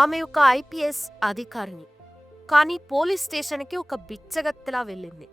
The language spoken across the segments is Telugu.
ఆమె ఒక ఐపీఎస్ అధికారిని. కానీ పోలీస్ స్టేషన్కి ఒక బిచ్చగత్తెలా వెళ్ళింది.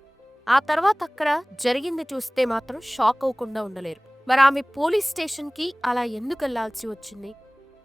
ఆ తర్వాత అక్కడ జరిగింది చూస్తే మాత్రం షాక్ అవ్వకుండా ఉండలేరు. మరి ఆమె పోలీస్ స్టేషన్కి అలా ఎందుకు వెళ్ళాల్సి వచ్చింది?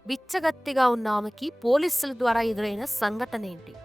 బిచ్చగత్తిగా ఉన్న ఆమెకి పోలీసుల ద్వారా ఎదురైన సంఘటన ఏంటి?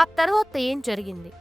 ఆ తర్వాత ఏం జరిగింది?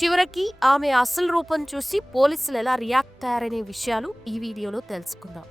చివరికి ఆమె అసలు రూపం చూసి పోలీసులు ఎలా రియాక్ట్ అయ్యారనే విషయాలు ఈ వీడియోలో తెలుసుకుందాం.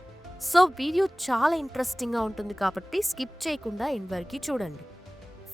సో వీడియో చాలా ఇంట్రెస్టింగ్గా ఉంటుంది కాబట్టి స్కిప్ చేయకుండా ఎండ్ వరకు చూడండి.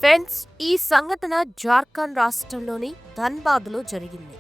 ఫ్రెండ్స్ ఈ సంఘటన జార్ఖండ్ రాష్ట్రంలోని ధన్బాద్లో జరిగింది.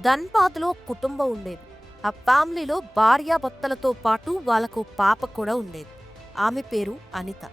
ధన్బాద్లో కుటుంబం ఉండేది. ఆ ఫ్యామిలీలో భార్యాభర్తలతో పాటు వాళ్ళకు పాప కూడా ఉండేది. ఆమె పేరు అనిత.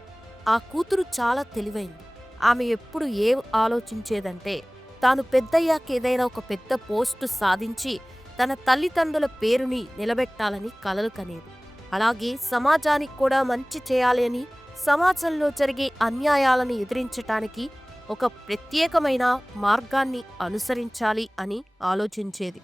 ఆ కూతురు చాలా తెలివైంది. ఆమె ఎప్పుడు ఏ ఆలోచించేదంటే తాను పెద్దయ్యాక ఏదైనా ఒక పెద్ద పోస్టు సాధించి తన తల్లిదండ్రుల పేరుని నిలబెట్టాలని కలలు కనేది. అలాగే సమాజానికి కూడా మంచి చేయాలి అని సమాజంలో జరిగే అన్యాయాలను ఎదిరించటానికి ఒక ప్రత్యేకమైన మార్గాన్ని అనుసరించాలి అని ఆలోచించేది.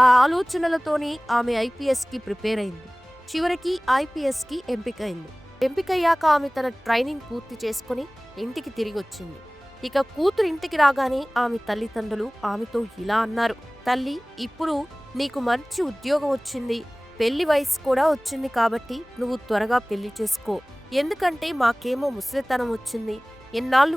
ఆ ఆలోచనలతోనే ఆమె ఐపీఎస్కి ప్రిపేర్ అయింది. చివరికి ఐపీఎస్కి ఎంపికైంది. ఎంపికయ్యాక ఆమె తన ట్రైనింగ్ పూర్తి చేసుకుని ఇంటికి తిరిగి వచ్చింది ఇక కూతురు ఇంటికి రాగానే ఆమె తల్లిదండ్రులు ఆమెతో ఇలా అన్నారు తల్లి ఇప్పుడు నీకు మంచి ఉద్యోగం వచ్చింది. పెళ్ళి వయసు కూడా వచ్చింది కాబట్టి నువ్వు త్వరగా పెళ్ళి చేసుకో. ఎందుకంటే మాకేమో ముసలితనం వచ్చింది. ఎన్నాళ్ళు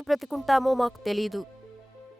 బ్రతుకుంటామో మాకు తెలీదు.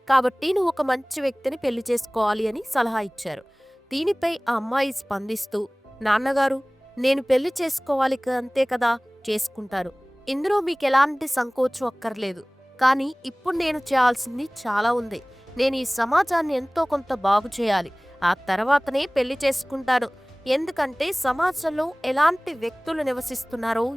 కాబట్టి నువ్వు ఒక మంచి వ్యక్తిని పెళ్ళి చేసుకోవాలి అని సలహా ఇచ్చారు. దీనిపై ఆ అమ్మాయి స్పందిస్తూ నాన్నగారు నేను పెళ్ళి చేసుకోవాలి అంతే కదా చేసుకుంటాను. ఇందులో మీకు ఎలాంటి సంకోచం అక్కర్లేదు. కానీ ఇప్పుడు నేను చేయాల్సింది చాలా ఉంది. నేను ఈ సమాజాన్ని ఎంతో కొంత బాగు చేయాలి. ఆ తర్వాతనే పెళ్ళి చేసుకుంటాను. ఎందుకంటే సమాజంలో ఎలాంటి వ్యక్తులు నివసిస్తున్నారో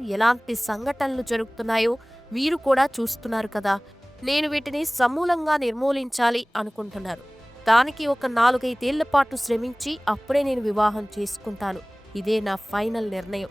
ఎలాంటి సంఘటనలు జరుగుతున్నాయో మీరు కూడా చూస్తున్నారు కదా. నేను వీటిని సమూలంగా నిర్మూలించాలి అనుకుంటున్నారు దానికి ఒక నాలుగైదేళ్ళ పాటు శ్రమించి అప్పుడే నేను వివాహం చేసుకుంటాను. ఇదే నా ఫైనల్ నిర్ణయం.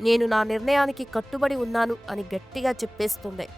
నేను నా నిర్ణయానికి కట్టుబడి ఉన్నాను అని గట్టిగా చెప్పేస్తుంది.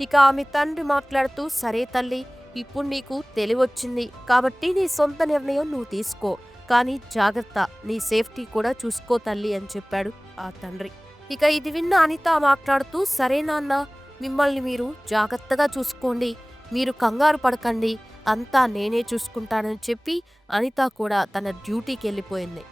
ఇక ఆమె తండ్రి మాట్లాడుతూ సరే తల్లి ఇప్పుడు నీకు తెలివొచ్చింది. కాబట్టి నీ సొంత నిర్ణయం నువ్వు తీసుకో. కానీ జాగ్రత్త నీ సేఫ్టీ కూడా చూసుకో తల్లి అని చెప్పాడు ఆ తండ్రి. ఇక ఇది విన్న అనిత మాట్లాడుతూ సరే నాన్న మిమ్మల్ని మీరు జాగ్రత్తగా చూసుకోండి మీరు కంగారు పడకండి అంతా నేనే చూసుకుంటానని చెప్పి అనిత కూడా తన డ్యూటీకి వెళ్ళిపోయింది.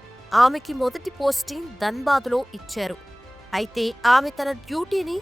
ఆమెకి మొదటి పోస్టింగ్ ధన్బాద్లో ఇచ్చారు. అయితే ఆమె తన డ్యూటీని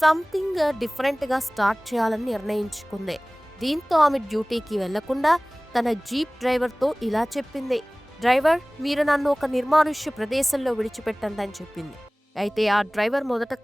సంథింగ్ డిఫరెంట్గా స్టార్ట్ చేయాలని నిర్ణయించుకుంది. దీంతో ఆమె డ్యూటీకి వెళ్ళకుండా తన జీప్ డ్రైవర్తో ఇలా చెప్పింది. డ్రైవర్ మీరు నన్ను ఒక నిర్మానుష్య ప్రదేశంలో విడిచిపెట్టండి అని చెప్పింది. అయితే ఆ డ్రైవర్ మొదట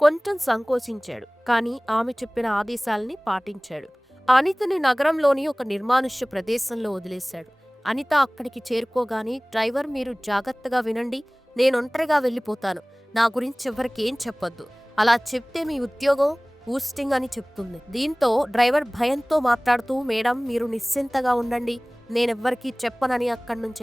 కొంచెం సంకోచించాడు కానీ ఆమె చెప్పిన ఆదేశాలని పాటించాడు. అనితని నగరంలోని ఒక నిర్మానుష్య ప్రదేశంలో వదిలేశాడు. అనిత అక్కడికి చేరుకోగానే డ్రైవర్ మీరు జాగ్రత్తగా వినండి నేను ఒంటరిగా వెళ్ళిపోతాను. నా గురించి ఎవరికేం చెప్పొద్దు. అలా చెప్తే మీ ఉద్యోగం ఊస్టింగ్ అని చెప్తుంది. దీంతో డ్రైవర్ భయంతో మాట్లాడుతూ మేడం మీరు నిశ్చింతగా ఉండండి. నేనెవ్వరికీ చెప్పనని అక్కడి నుంచి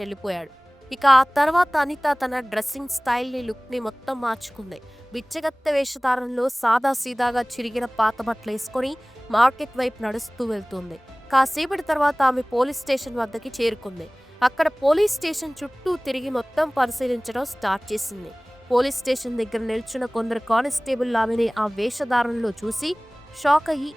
వెళ్ళిపోయాడు. ఇక ఆ తర్వాత అనిత తన డ్రెస్సింగ్ స్టైల్ని లుక్ని మొత్తం మార్చుకుంది. బిచ్చగత్తె వేషధారంలో సాదా సీదాగా చిరిగిన పాత బట్టలు వేసుకొని మార్కెట్ వైపు నడుస్తూ వెళ్తుంది. కాసేపటి తర్వాత ఆమె పోలీస్ స్టేషన్ వద్దకి చేరుకుంది. అక్కడ పోలీస్ స్టేషన్ చుట్టూ తిరిగి మొత్తం పరిశీలించడం స్టార్ట్ చేసింది. పోలీస్ స్టేషన్ దగ్గర నిల్చున్న కొందరు కానిస్టేబుల్ ఆమెని ఆ వేషధారణలో చూసి షాక్ అయ్యి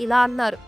ఇలా అన్నారు.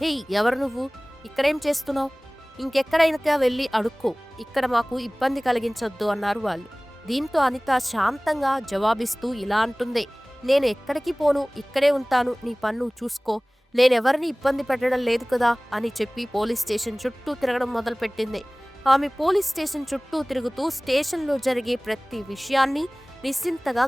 హే ఎవరు నువ్వు? ఇక్కడేం చేస్తున్నావు? ఇంకెక్కడైనా వెళ్ళి అడుక్కో. ఇక్కడ మాకు ఇబ్బంది కలిగించొద్దు అన్నారు వాళ్ళు. దీంతో అనిత శాంతంగా జవాబిస్తూ ఇలా అంటుందే. నేను ఎక్కడికి పోను ఇక్కడే ఉంటాను నీ పన్ను చూసుకో. నేనెవరిని ఇబ్బంది పెట్టడం లేదు కదా అని చెప్పి పోలీస్ స్టేషన్ చుట్టూ తిరగడం మొదలుపెట్టింది. ఆమె పోలీస్ స్టేషన్ చుట్టూ తిరుగుతూ స్టేషన్లో జరిగే ప్రతి విషయాన్ని నిశ్చింతగా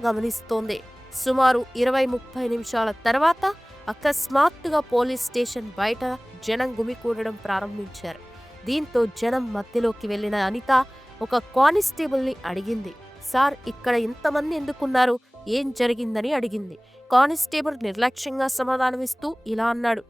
గమనిస్తోంది. సుమారు ఇరవై ముప్పై నిమిషాల తర్వాత అకస్మాత్తుగా పోలీస్ స్టేషన్ బయట జనం గుమికూడడం ప్రారంభించారు. దీంతో జనం మధ్యలోకి వెళ్ళిన అనిత ఒక కానిస్టేబుల్ని అడిగింది. సార్ ఇక్కడ ఇంతమంది ఎందుకున్నారు? ఏం జరిగిందని అడిగింది. కానిస్టేబుల్ నిర్లక్ష్యంగా సమాధానమిస్తూ ఇలా అన్నాడు.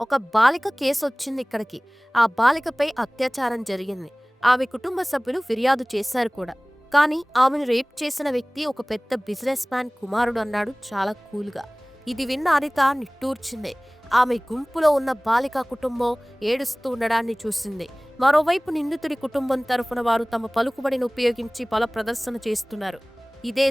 ఒక బాలిక కేసు వచ్చింది ఇక్కడికి. ఆ బాలికపై అత్యాచారం జరిగింది. ఆమె కుటుంబ సభ్యులు ఫిర్యాదు చేశారు కూడా. కానీ ఆమెను రేప్ చేసిన వ్యక్తి ఒక పెద్ద బిజినెస్ మ్యాన్ కుమారుడు అన్నాడు చాలా కూల్గా. ఇది విన్న అనిత నిట్టూర్చింది. ఆమె గుంపులో ఉన్న బాలిక కుటుంబం ఏడుస్తూ ఉండడాన్ని చూసింది. మరోవైపు నిందితుడి కుటుంబం తరఫున వారు తమ పలుకుబడిని ఉపయోగించి బల ప్రదర్శన చేస్తున్నారు. ఇదే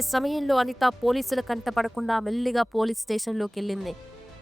సమయంలో అనిత పోలీసుల కంటపడకుండా మెల్లిగా పోలీస్ స్టేషన్లోకి వెళ్ళింది.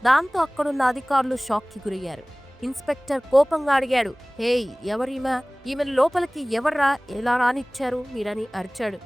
దాంతో అక్కడున్న అధికారులు షాక్కి గురయ్యారు. ఇన్స్పెక్టర్ కోపంగా అడిగాడు హేయ్ ఎవరీమా? ఈమెను లోపలికి ఎవర్రా? ఎలా రానిచ్చారు? మీరని అరిచాడు.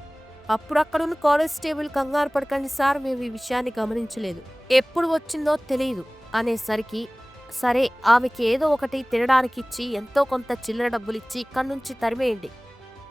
అప్పుడు అక్కడున్న కానిస్టేబుల్ కంగారు పడకండి సార్ మేము ఈ విషయాన్ని గమనించలేదు. ఎప్పుడు వచ్చిందో తెలియదు. అనేసరికి సరే ఆమెకి ఏదో ఒకటి తినడానికి ఇచ్చి ఎంతో కొంత చిల్లర డబ్బులిచ్చి ఇక్కడి నుంచి తరిమేయండి.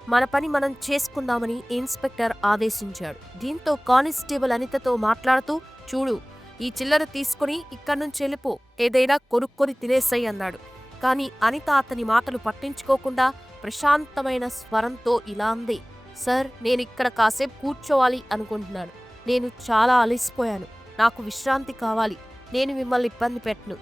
మన పని మనం చేసుకుందామని ఇన్స్పెక్టర్ ఆదేశించాడు. దీంతో కానిస్టేబుల్ అనితతో మాట్లాడుతూ చూడు ఈ చిల్లర తీసుకుని ఇక్కడి నుంచి వెళ్ళిపో. ఏదైనా కొనుక్కొని తినేసాయి అన్నాడు. కానీ అనిత అతని మాటలు పట్టించుకోకుండా ప్రశాంతమైన స్వరంతో ఇలా అంది. సార్ నేను ఇక్కడ కాసేపు కూర్చోవాలి అనుకుంటున్నాను. నేను చాలా అలసిపోయాను. నాకు విశ్రాంతి కావాలి. నేను మిమ్మల్ని ఇబ్బంది పెట్టను.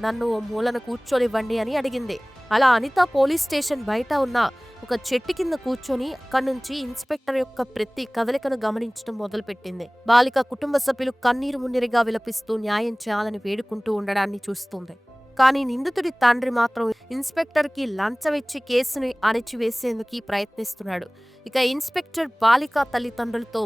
నన్ను ఓ మూలన కూర్చోనివ్వండి అని అడిగింది. అలా అనిత పోలీస్ స్టేషన్ బయట ఉన్న ఒక చెట్టు కింద కూర్చొని అక్కడి నుంచి ఇన్స్పెక్టర్ యొక్క ప్రతి కదలికను గమనించడం మొదలుపెట్టింది. బాలిక కుటుంబ సభ్యులు కన్నీరు మున్నీరుగా విలపిస్తూ న్యాయం చేయాలని వేడుకుంటూ ఉండడాన్ని చూస్తుంది. కానీ నిందితుడి తండ్రి మాత్రం ఇన్స్పెక్టర్కి లంచమిచ్చి కేసుని అణిచివేసేందుకు ప్రయత్నిస్తున్నాడు. ఇక ఇన్స్పెక్టర్ బాలిక తల్లిదండ్రులతో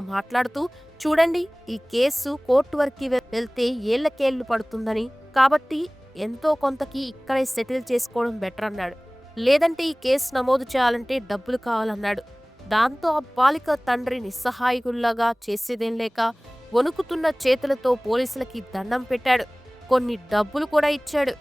మాట్లాడుతూ చూడండి ఈ కేసు కోర్టు వరకు వెళ్తే ఏళ్ళకేళ్ళు పడుతుందని. కాబట్టి ఎంతో కొంతకి ఇక్కడే సెటిల్ చేసుకోవడం బెటర్ అన్నాడు. లేదంటే ఈ కేసు నమోదు చేయాలంటే డబ్బులు కావాలన్నాడు. దాంతో ఆ బాలిక తండ్రి నిస్సహాయకుల్లాగా చేసేదేం లేక వణుకుతున్న చేతులతో పోలీసులకి దండం పెట్టాడు. కొన్ని డబ్బులు కూడా ఇచ్చాడు.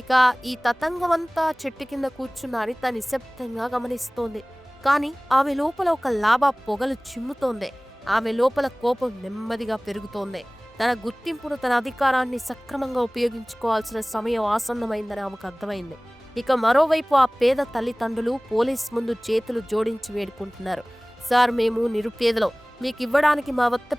ఇక ఈ తతంగమంతా చెట్టు కింద కూర్చున్న అనిత నిశ్శబ్దంగా గమనిస్తోంది. కానీ ఆమె లోపల ఒక లాభ పొగలు చిమ్ముతోంది. ఆమె లోపల కోపం నెమ్మదిగా పెరుగుతోంది. తన గుర్తింపును తన అధికారాన్ని సక్రమంగా ఉపయోగించుకోవాల్సిన సమయం ఆసన్నమైందని ఆమెకు అర్థమైంది. ఇక మరోవైపు ఆ పేద తల్లిదండ్రులు పోలీస్ ముందు చేతులు జోడించి వేడుకుంటున్నారు. సార్ మేము నిరుపేదలం. మీకు ఇవ్వడానికి మా వద్ద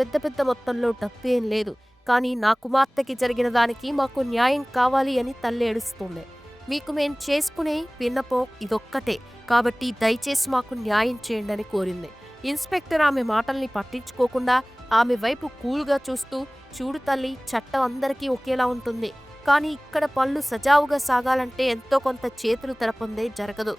పెద్ద పెద్ద మొత్తంలో డబ్బు ఏం లేదు. కానీ నా కుమార్తెకి జరిగిన దానికి మాకు న్యాయం కావాలి అని తల్లి ఏడుస్తుంది. మీకు మేం చేసుకునే విన్నపం ఇదొక్కటే. కాబట్టి దయచేసి మాకు న్యాయం చేయండి అని కోరింది. ఇన్స్పెక్టర్ ఆమె మాటల్ని పట్టించుకోకుండా ఆమె వైపు కూల్గా చూస్తూ చూడు తల్లి చట్టం అందరికీ ఒకేలా ఉంటుంది. కానీ ఇక్కడ పనులు సజావుగా సాగాలంటే ఎంతో కొంత చేతులు తెరపొందే జరగదు.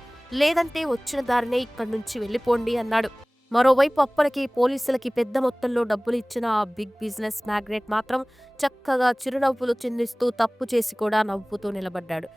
లేదంటే వచ్చిన దారినే ఇక్కడి నుంచి వెళ్ళిపోండి అన్నాడు. మరోవైపు అప్పలకి పోలీసులకి పెద్ద మొత్తంలో డబ్బులు ఇచ్చిన ఆ బిగ్ బిజినెస్ మ్యాగ్నెట్ మాత్రం చక్కగా చిరునవ్వులు చిందిస్తూ తప్పు చేసి కూడా నవ్వుతూ నిలబడ్డాడు.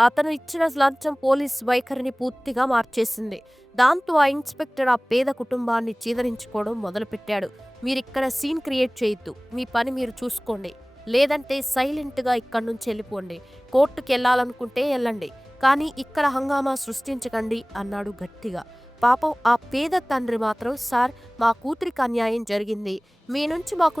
అతను ఇచ్చిన లంచం పోలీస్ వైఖరిని పూర్తిగా మార్చేసింది. దాంతో ఆ ఇన్స్పెక్టర్ ఆ పేద కుటుంబాన్ని చీదరించుకోవడం మొదలుపెట్టాడు. మీరిక్కడ సీన్ క్రియేట్ చేయొద్దు. మీ పని మీరు చూసుకోండి. లేదంటే సైలెంట్గా ఇక్కడి నుంచి వెళ్ళిపోండి. కోర్టుకి వెళ్ళాలనుకుంటే వెళ్ళండి. కానీ ఇక్కడ హంగామా సృష్టించకండి అన్నాడు గట్టిగా. పాపం ఆ పేద తండ్రి మాత్రం సార్ మా కూతురికి అన్యాయం జరిగింది. మీ నుంచి మాకు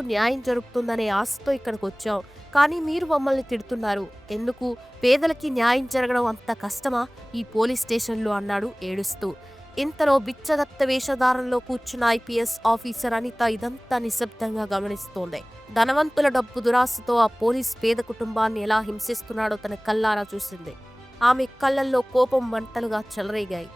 న్యాయం జరుగుతుందనే ఆశతో ఇక్కడికి వచ్చాం. కానీ మీరు మమ్మల్ని తిడుతున్నారు. ఎందుకు? పేదలకి న్యాయం జరగడం అంత కష్టమా? ఈ పోలీస్ స్టేషన్లో అన్నాడు ఏడుస్తూ. ఇంతలో బిచ్చదత్త వేషధారంలో కూర్చున్న ఐపీఎస్ ఆఫీసర్ అనిత ఇదంతా నిశ్శబ్దంగా గమనిస్తోంది. ధనవంతుల డబ్బు దురాశతో ఆ పోలీస్ పేద కుటుంబాన్ని ఎలా హింసిస్తున్నాడో తన కల్లారా చూసింది. ఆమె కళ్ళల్లో కోపం మంటలుగా చెలరేగాయి.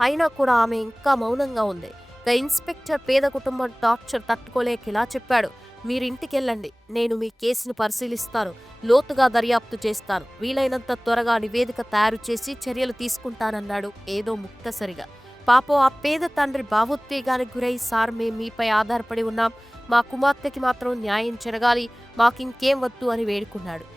అయినా కూడా ఆమె ఇంకా మౌనంగా ఉంది. ద ఇన్స్పెక్టర్ పేద కుటుంబం టార్చర్ తట్టుకోలేక ఇలా చెప్పాడు. మీరు ఇంటికెళ్ళండి నేను మీ కేసును పరిశీలిస్తాను. లోతుగా దర్యాప్తు చేస్తాను. వీలైనంత త్వరగా నివేదిక తయారు చేసి చర్యలు తీసుకుంటానన్నాడు ఏదో ముక్తసరిగా. పాపం ఆ పేద తండ్రి భావోద్వేగానికి గురై సార్ మేం మీపై ఆధారపడి ఉన్నాం. మా కుమార్తెకి మాత్రం న్యాయం జరగాలి. మాకింకేం వద్దు అని వేడుకున్నాడు.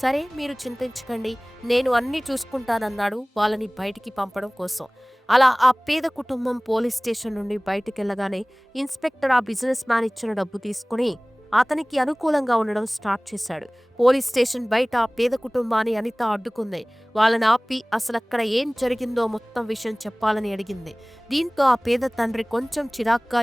సరే మీరు చింతించకండి. నేను అన్నీ చూసుకుంటానన్నాడు వాళ్ళని బయటికి పంపడం కోసం. అలా ఆ పేద కుటుంబం పోలీస్ స్టేషన్ నుండి బయటికెళ్ళగానే ఇన్స్పెక్టర్ ఆ బిజినెస్ మ్యాన్ ఇచ్చిన డబ్బు తీసుకుని అతనికి అనుకూలంగా ఉండడం స్టార్ట్ చేశాడు. పోలీస్ స్టేషన్ బయట ఆ పేద కుటుంబాన్ని అనిత అడ్డుకుంది. వాళ్ళని ఆపి అసలు అక్కడ ఏం జరిగిందో మొత్తం విషయం చెప్పాలని అడిగింది. దీంతో ఆ పేద తండ్రి కొంచెం చిరాక్గా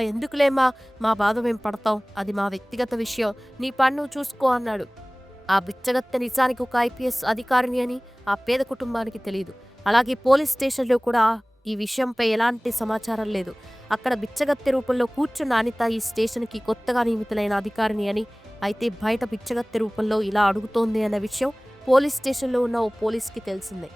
ఎందుకులేమా మా బాధ మేం పడతాం అది మా వ్యక్తిగత విషయం నీ పన్ను చూసుకో అన్నాడు. ఆ బిచ్చగత్తె నిజానికి ఒక ఐపీఎస్ అధికారిని అని ఆ పేద కుటుంబానికి తెలియదు అలాగే పోలీస్ స్టేషన్లో కూడా ఈ విషయంపై ఎలాంటి సమాచారం లేదు. అక్కడ బిచ్చగత్తె రూపంలో కూర్చున్న అనిత ఈ స్టేషన్కి కొత్తగా నియమితులైన అధికారిని అని అయితే బయట బిచ్చగత్తె రూపంలో ఇలా అడుగుతోంది అన్న విషయం పోలీస్ స్టేషన్లో ఉన్న ఓ పోలీస్కి తెలిసిందే.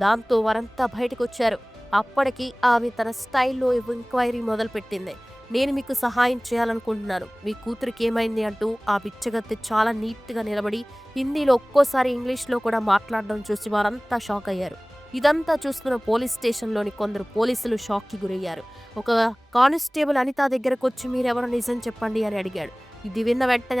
దాంతో వారంతా బయటకు వచ్చారు అప్పటికి ఆమె తన స్టైల్లో ఎంక్వైరీ మొదలుపెట్టింది. నేను మీకు సహాయం చేయాలనుకుంటున్నాను. మీ కూతురికి ఏమైంది అంటూ ఆ బిచ్చగత్తె చాలా నీట్గా నిలబడి హిందీలో ఒక్కోసారి ఇంగ్లీష్లో కూడా మాట్లాడడం చూసి వారంతా షాక్ అయ్యారు ఇదంతా చూస్తున్న పోలీస్ స్టేషన్లోని కొందరు పోలీసులు షాక్కి గురయ్యారు. ఒక కానిస్టేబుల్ అనిత దగ్గరకు వచ్చి మీరెవరు నిజం చెప్పండి అని అడిగాడు. ఇది విన్న వెంటనే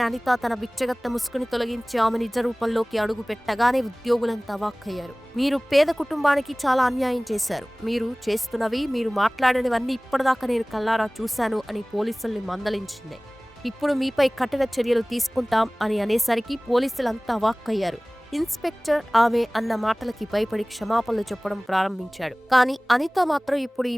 అనిత తన బిచ్చగత్త ముసుకుని తొలగించి ఆమె నిజ రూపంలోకి అడుగు పెట్టగానే ఉద్యోగులంతా వాక్కయ్యారు. మీరు పేద కుటుంబానికి చాలా అన్యాయం చేశారు. మీరు చేస్తున్నవి మీరు మాట్లాడినవన్నీ ఇప్పటిదాకా నేను కల్లారా చూశాను అని పోలీసుల్ని మందలించింది. ఇప్పుడు మీపై కఠిన చర్యలు తీసుకుంటాం అని అనేసరికి పోలీసులంతా వాక్కయ్యారు. ఇన్స్పెక్టర్ ఆమె అన్న మాటలకి భయపడి క్షమాపణలు చెప్పడం ప్రారంభించాడు. కానీ అనిత మాత్రం ఇప్పుడు ఈ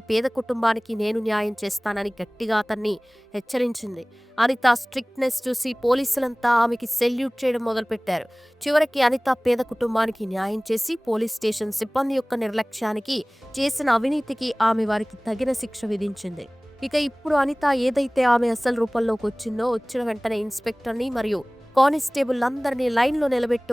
పేద కుటుంబానికి నేను న్యాయం చేస్తానని గట్టిగా అతన్ని హెచ్చరించింది. అనిత స్ట్రిక్ట్నెస్ చూసి పోలీసులంతా ఆమెకి సెల్యూట్ చేయడం మొదలుపెట్టారు. చివరికి అనిత పేద కుటుంబానికి న్యాయం చేసి పోలీస్ స్టేషన్ సిబ్బంది యొక్క నిర్లక్ష్యానికి చేసిన అవినీతికి ఆమె వారికి తగిన శిక్ష విధించింది. ఇక ఇప్పుడు అనిత ఏదైతే ఆమె అసలు రూపంలోకి వచ్చిందో వచ్చిన వెంటనే ఇన్స్పెక్టర్ని మరియు కానిస్టేబుల్ అందరినీ లైన్లో నిలబెట్టి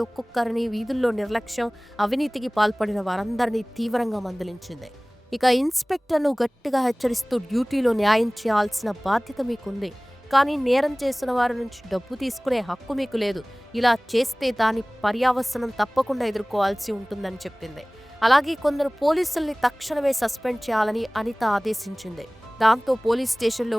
ఒక్కొక్కరిని వీధుల్లో నిర్లక్ష్యం అవినీతికి పాల్పడిన వారందరినీ తీవ్రంగా మందలించింది. ఇక ఇన్స్పెక్టర్ను గట్టిగా హెచ్చరిస్తూ డ్యూటీలో న్యాయం చేయాల్సిన బాధ్యత మీకుంది. కానీ నేరం చేసిన వారి నుంచి డబ్బు తీసుకునే హక్కు మీకు లేదు. ఇలా చేస్తే దాని పర్యావసనం తప్పకుండా ఎదుర్కోవాల్సి ఉంటుందని చెప్పింది. అలాగే కొందరు పోలీసుల్ని తక్షణమే సస్పెండ్ చేయాలని అనిత ఆదేశించింది. దాంతో పోలీస్ స్టేషన్లో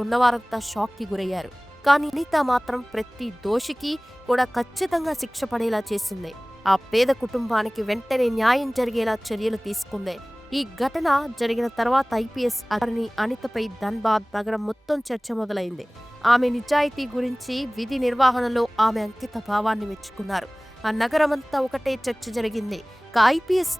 ఉన్నవారంతా షాక్కి గురయ్యారు. కానీ అనిత మాత్రం ప్రతి దోషికి కూడా ఖచ్చితంగా శిక్ష పడేలా చేసింది. ఆ పేద కుటుంబానికి వెంటనే న్యాయం జరిగేలా చర్యలు తీసుకుంది. ఈ ఘటన జరిగిన తర్వాత ఐపీఎస్ అతని అనితపై ధన్బాద్ నగరం మొత్తం చర్చ మొదలైంది. ఆమె నిజాయితీ గురించి విధి నిర్వహణలో ఆమె అంకిత భావాన్ని మెచ్చుకున్నారు. ఆ నగరమంతా ఒకటే చర్చ జరిగింది. ఒక ఐపీఎస్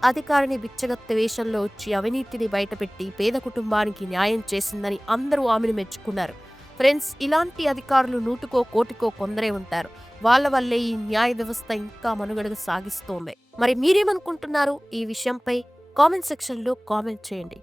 అధికారిని బిచ్చగత్త వేషంలో వచ్చి అవినీతిని బయటపెట్టి పేద కుటుంబానికి న్యాయం చేసిందని అందరూ ఆమెను మెచ్చుకున్నారు. ఫ్రెండ్స్ ఇలాంటి అధికారులు నూటుకో కోటికో కొందరే ఉంటారు. వాళ్ళ వల్లే ఈ న్యాయ వ్యవస్థ ఇంకా మనుగడకు సాగిస్తోంది. మరి మీరేమనుకుంటున్నారు? ఈ విషయంపై కామెంట్ సెక్షన్లో కామెంట్ చేయండి.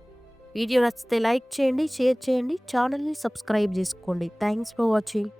వీడియో నచ్చితే లైక్ చేయండి షేర్ చేయండి ఛానల్ని సబ్స్క్రైబ్ చేసుకోండి. Thanks for watching.